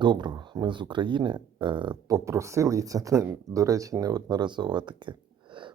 Доброго, ми з України. Е, Попросили, і це, до речі, неодноразове таке.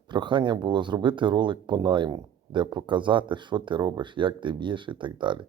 Прохання було зробити ролик по найму, де показати, що ти робиш, як ти б'єш і так далі.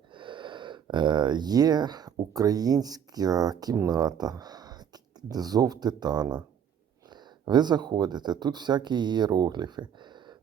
Е, Є українська кімната, зов Титана. Ви заходите, тут всякі ієрогліфи.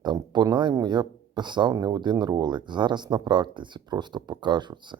Там по найму я писав не один ролик. Зараз на практиці просто покажу це.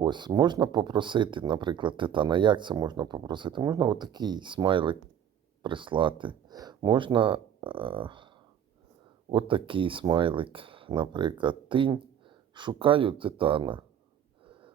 Ось, можна попросити, наприклад, Титана. Як це можна попросити? Можна отакий смайлик прислати. Можна е, отакий смайлик, наприклад, тинь. Шукаю Титана.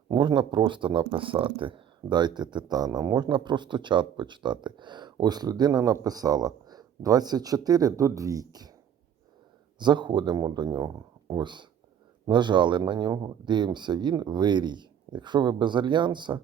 Можна просто написати Дайте Титана. Можна просто чат почитати. Ось людина написала 24 до двійки. Заходимо до нього. Ось. Нажали на нього, дивимося, він вирій. Якщо ви без альянса,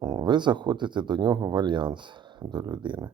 ви заходите до нього в альянс до людини.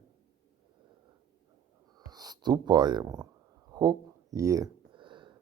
Вступаємо. Хоп, є.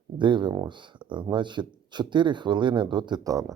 Дивимось. Значить, 4 хвилини до титана.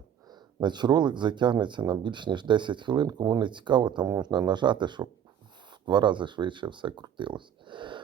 Значить, ролик затягнеться на більш ніж 10 хвилин. Кому не цікаво, там можна нажати, щоб в два рази швидше все крутилось.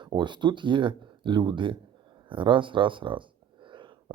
Ось тут є люди. Раз, раз, раз.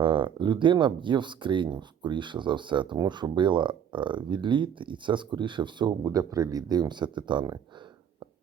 Е, Людина б'є в скриню, скоріше за все, тому що била е, відліт, і це, скоріше всього, буде приліт. Дивимося, титани.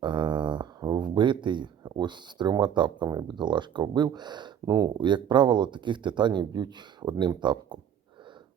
Е, Вбитий, ось з трьома тапками бідолашка вбив. Ну, як правило, таких титанів б'ють одним тапком.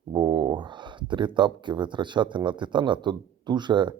Бо три тапки витрачати на титана, то дуже,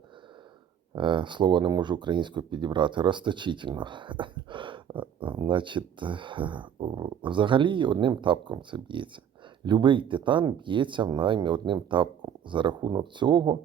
слово не можу українською підібрати, розточительно. Значить, е, взагалі одним тапком це б'ється. Любий титан б'ється в наймі одним тапком. За рахунок цього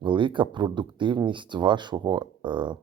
велика продуктивність вашого е,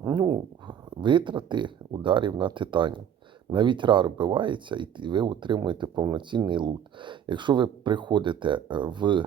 ну, витрати ударів на титані. Навіть рар вбивається, і ви отримуєте повноцінний лут. Якщо ви приходите е, в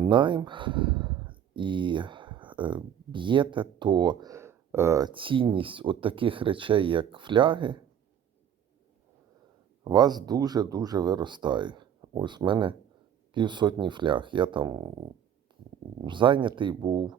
найм і б'єте, то цінність от таких речей, як фляги, вас дуже-дуже виростає. Ось в мене півсотні фляг. Я там зайнятий був,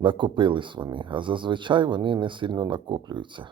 накопились вони, а зазвичай вони не сильно накоплюються.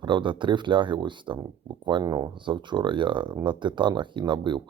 Правда, три фляги, ось там буквально завчора я на титанах і набив.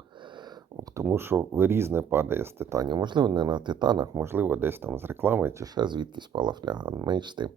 Тому що різне падає з титанів. Можливо, не на титанах, можливо, десь там з реклами чи ще звідкись пала фляга. Менш тим.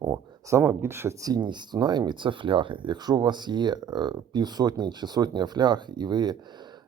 О, сама більша цінність в наймі це фляги. Якщо у вас є е, півсотні чи сотня фляг, і ви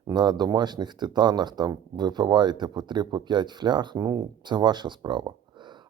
на домашніх титанах там випиваєте по 3-5 фляг, ну це ваша справа.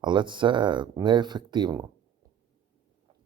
Але це неефективно.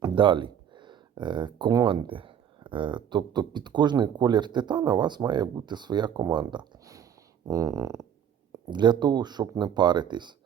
Далі. Е, команди. Е, Тобто під кожний колір титана у вас має бути своя команда. Для того, щоб не паритись.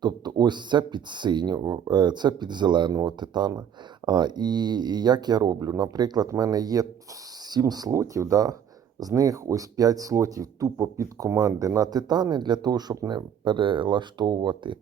Тобто, ось це під синього, е, це під зеленого титана. А, і, як я роблю? Наприклад, в мене є 7 слотів, да? з них ось 5 слотів тупо під команди на титани, для того, щоб не перелаштовувати.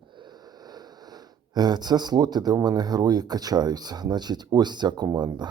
Е, Це слоти, де в мене герої качаються. Значить, ось ця команда.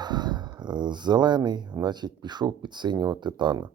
Е, Зелений, значить, пішов під синього титана.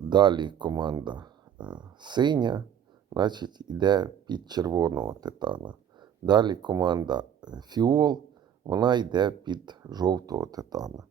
Далі команда е, синя, значить, йде під червоного титана. Далі команда фіол, вона йде під жовтого титана.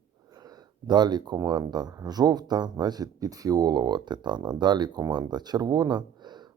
Далі команда жовта, значить під фіолового титана. Далі команда червона,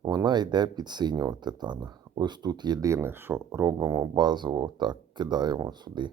вона йде під синього титана. Ось тут єдине, що робимо базово, так, кидаємо сюди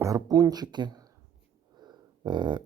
гарпунчики. Е,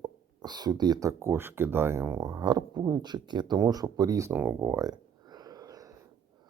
Сюди також кидаємо гарпунчики, тому що по-різному буває.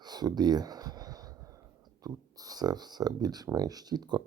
Сюди тут все, все більш-менш чітко.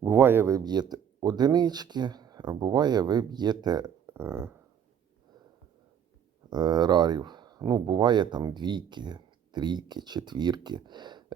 Буває, ви б'єте одинички, а буває, ви б'єте е, е, рарів. Ну, буває там двійки, трійки, четвірки.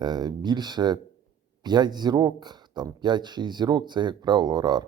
Е, більше 5 зірок, там 5-6 зірок, це, як правило, рар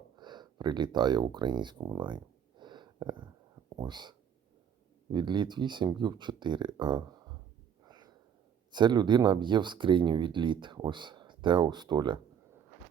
прилітає в українському наймі. Е, ось. Відліт 8 б'ю 4. А. Це людина б'є в скриню відліт. Ось Тео Столя.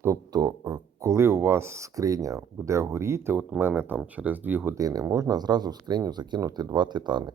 Тобто е, коли у вас скриня буде горіти, от у мене там через 2 години, можна зразу в скриню закинути два титани.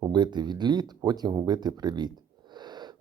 Убити відліт, потім убити приліт.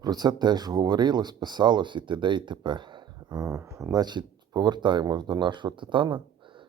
Про це теж говорилось, писалось і т.д. і т.п. Значить, повертаємось до нашого титана,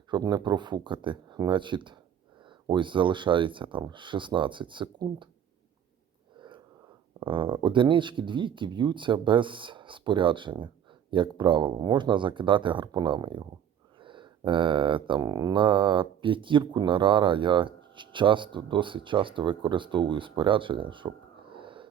щоб не профукати. Значить, ось залишається там 16 секунд. Одинички, двійки б'ються без спорядження, як правило. Можна закидати гарпунами його. Е, там, на п'ятірку, на рара я часто, досить часто використовую спорядження, щоб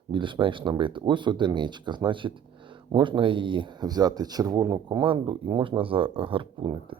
більш-менш набити. Ось одиничка. Значить, можна її взяти червону команду і можна загарпунити.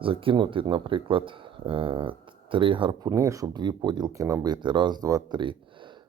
Закинути, наприклад, е, три гарпуни, щоб дві поділки набити. Раз, два, три.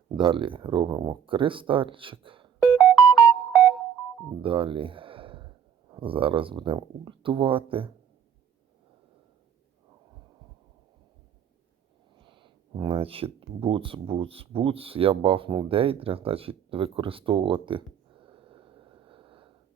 Далі робимо кристальчик. Далі зараз будемо ультувати. Значить, буц, буц, буц. Я бафнув дейдря, значить, використовувати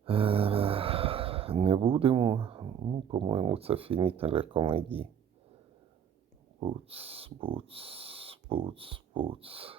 е, не будемо. Ну, по-моєму, це фінітеля комедії. Буц, буц, буц, буц.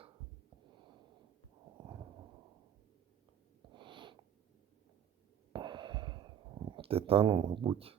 Титану, мабуть,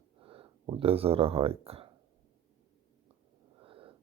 буде зарагайка.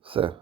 Все.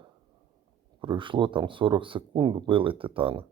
Пройшло там 40 секунд, вбили титана.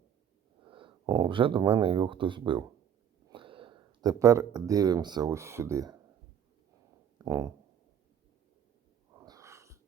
О, вже до мене його хтось бив. Тепер дивимося ось сюди. О.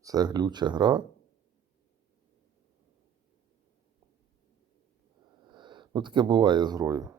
Це глюча гра. Ну, таке буває з грою.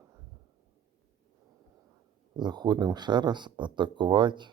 Заходимо ще раз, атакувати.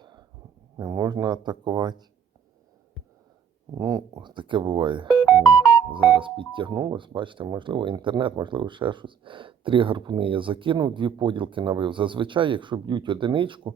Не можна атакувати. Ну, таке буває. Зараз підтягнулось, бачите, можливо, інтернет, можливо, ще щось. Три гарпуни я закинув, дві поділки набив. Зазвичай, якщо б'ють одиничку,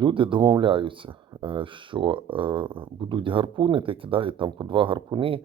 люди домовляються, е, що е, будуть гарпунити, кидають там по два гарпуни,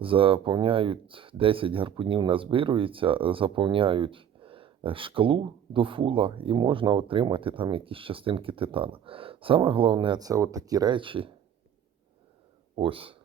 заповняють 10 гарпунів назбирується, заповняють е, шкалу до фула і можна отримати там якісь частинки титана. Саме головне це от такі речі. Ось.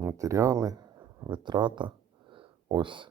Матеріали, витрата. Ось.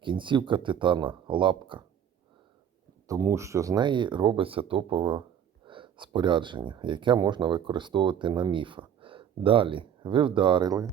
Кінцівка титана, лапка. Тому що з неї робиться топове спорядження, яке можна використовувати на міфа. Далі ви вдарили,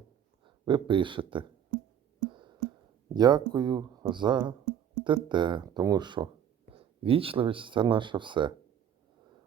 ви пишете. Дякую за ТТ, тому що вічливість це наше все.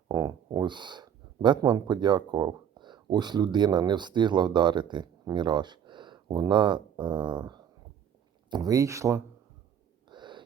О, ось Бетман подякував. Ось людина не встигла вдарити міраж. Вона е, вийшла.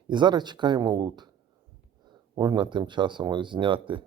І зараз чекаємо лут. Можна тим часом ось зняти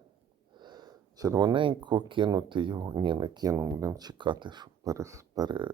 червоненько, кинути його. Ні, не кину, будемо чекати, щоб пере, пере,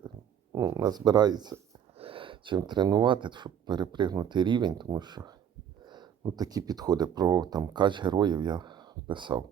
ну, назбирається чим тренувати, щоб перепригнути рівень, тому що ну, такі підходи про там кач героїв я писав.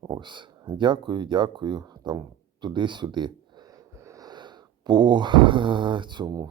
Ось. Дякую, дякую. Там туди-сюди. По е, цьому.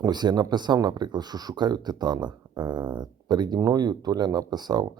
Ось я написав, наприклад, що шукаю титана. Е, переді мною Толя написав,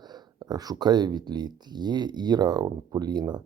е, шукає відліт. Є Іра, он, Поліна,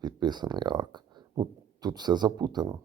підписаний ак. Ну, тут все запутано.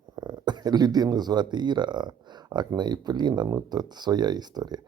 Людину звати Іра, а в неї Поліна, ну то своя історія.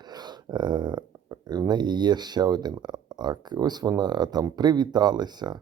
В неї є ще один ак. Ось вона там привіталися.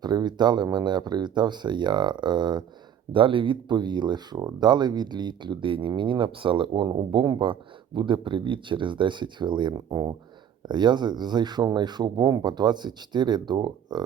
Привітали мене, привітався я. Е, далі відповіли, що дали відліт людині. Мені написали, он у бомба буде приліт через 10 хвилин. О. Я зайшов, знайшов бомба 24 до е,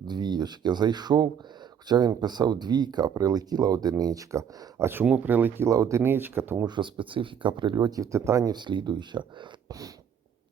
двійочки. Зайшов, хоча він писав двійка, а прилетіла одиничка. А чому прилетіла одиничка? Тому що специфіка прильотів титанів слідуюча.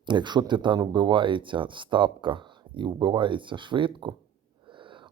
Якщо титан вбивається з тапка і вбивається швидко,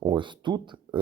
ось тут е,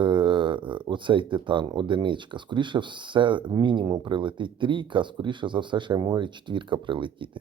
оцей титан, одиничка, скоріше все, мінімум прилетить трійка, скоріше за все, ще може четвірка прилетіти.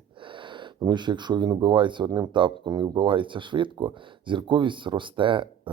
Тому що якщо він вбивається одним тапком і вбивається швидко, зірковість росте е,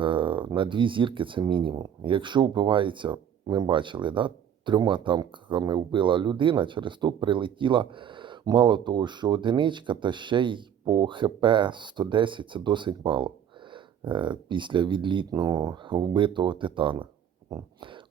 на дві зірки це мінімум. Якщо вбивається, ми бачили, да, трьома тамками вбила людина, через то прилетіла мало того, що одиничка, та ще й по ХП 110 це досить мало після відлітного вбитого титана.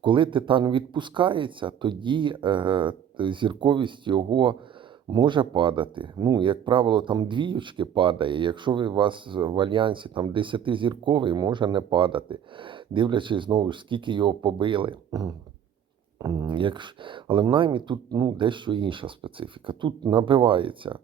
Коли титан відпускається, тоді е, зірковість його може падати. Ну, як правило, там двіючки падає. Якщо ви у вас в альянсі там 10-зірковий, може не падати. Дивлячись знову ж, скільки його побили. Якщо... Але в наймі тут ну, дещо інша специфіка. Тут набивається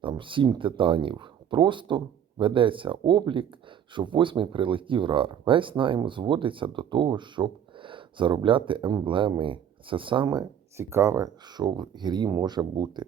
там, 7 титанів. Просто ведеться облік, щоб восьмий прилетів рар. Весь найм зводиться до того, щоб заробляти емблеми. Це саме цікаве, що в грі може бути.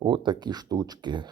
От такі штучки.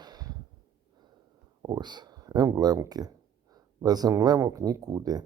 Ось, емблемки. Без емблемок нікуди.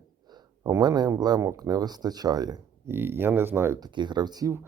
А в мене емблемок не вистачає. І я не знаю таких гравців,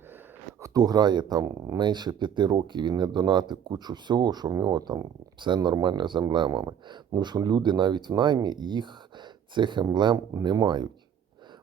хто грає там менше п'яти років і не донатить кучу всього, що в нього там все нормально з емблемами. Тому що люди навіть в наймі їх цих емблем не мають.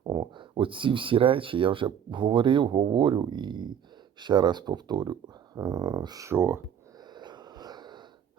О, оці всі речі я вже говорив, говорю і ще раз повторю, е, що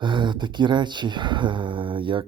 е, такі речі, е, як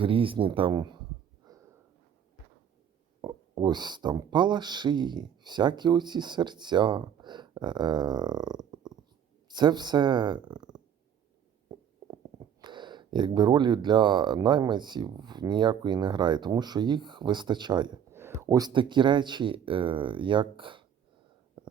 різні там ось там палаші, всякі оці серця. е, Це все якби ролі для найманців ніякої не грає, тому що їх вистачає. Ось такі речі, е, як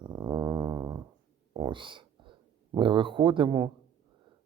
е, ось. Ми виходимо,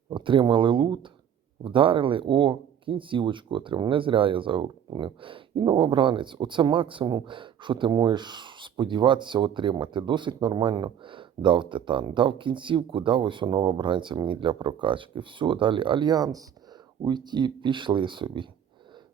отримали лут, вдарили, о, кінцівочку отримав. Не зря я загорнув. І новобранець. Оце максимум, що ти можеш сподіватися отримати. Досить нормально дав титан. Дав кінцівку, дав ось у новобранця мені для прокачки. Все, далі альянс, уйти, пішли собі.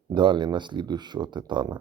Далі на слідуючого титана.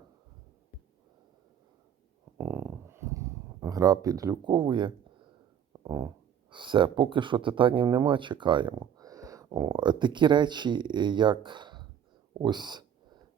Гра підглюковує. О, все, поки що титанів нема, чекаємо. О, такі речі, як ось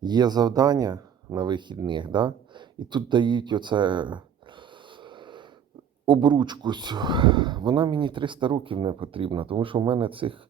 є завдання на вихідних, да? і тут дають оце обручку цю. Вона мені 300 років не потрібна, тому що в мене цих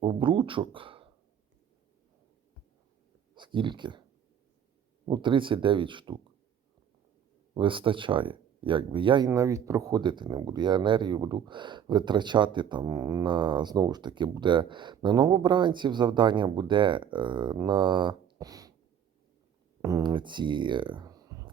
обручок скільки? Ну, 39 штук. Вистачає. Якби. Я її навіть проходити не буду. Я енергію буду витрачати там на знову ж таки буде на новобранців завдання, буде е, на ці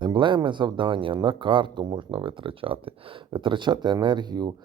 емблеми завдання, на карту можна витрачати. Витрачати енергію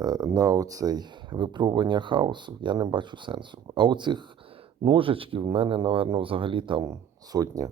е, на оцей випробування хаосу я не бачу сенсу. А оцих ножичків в мене, напевно, взагалі там сотня.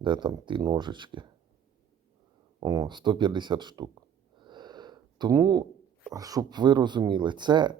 Де там ті ножички? О, 150 штук. Тому, щоб ви розуміли, це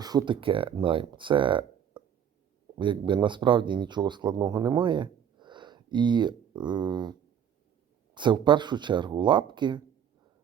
що таке найм? Це якби насправді нічого складного немає. І е, це в першу чергу лапки,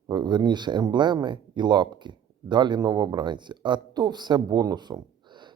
верніше, емблеми і лапки. Далі новобранці. А то все бонусом.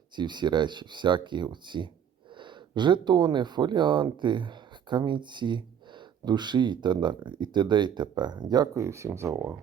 Ці всі речі, всякі оці жетони, фоліанти, камінці, душі і т.д. і т.д. і т.п. Дякую всім за увагу.